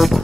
Tele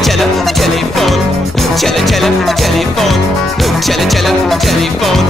tele, telephone. Tele tele, telephone. Tele tele, telephone.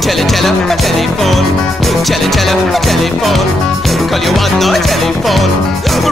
Tele tele, telephone. Tele tele, telephone. Call you on the telephone.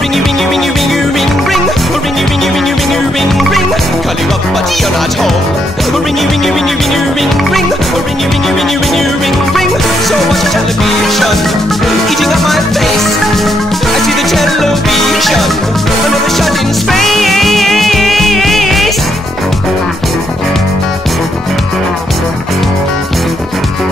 Ringy ringy ringy ringy ring ring. Ringy ringy ringy ringy ring ring. Call you up but you're not home.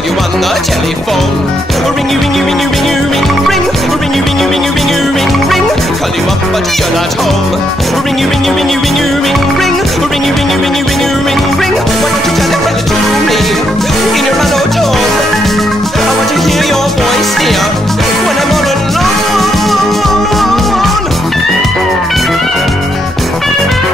Call you on the telephone. Ringy, ringy, ringy, ringy, ring, ring.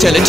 Tell a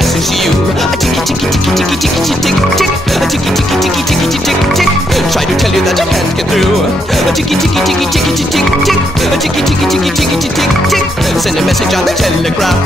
message you. A ticky ticky ticky ticky ticky tick tick. A ticky ticky ticky ticky tick tick. Try to tell you that I can't get through. A ticky ticky ticky ticky tick tick tick. A ticky ticky ticky ticky tick tick. Send a message on the telegraph.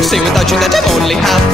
Say without you that I'm only half.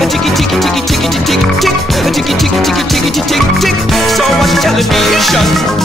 A ticky ticky ticky ticky tick tick tick. A ticky ticky ticky ticky tick tick tick. So much television.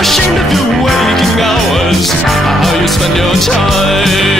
Ashamed of your waking hours How you spend your time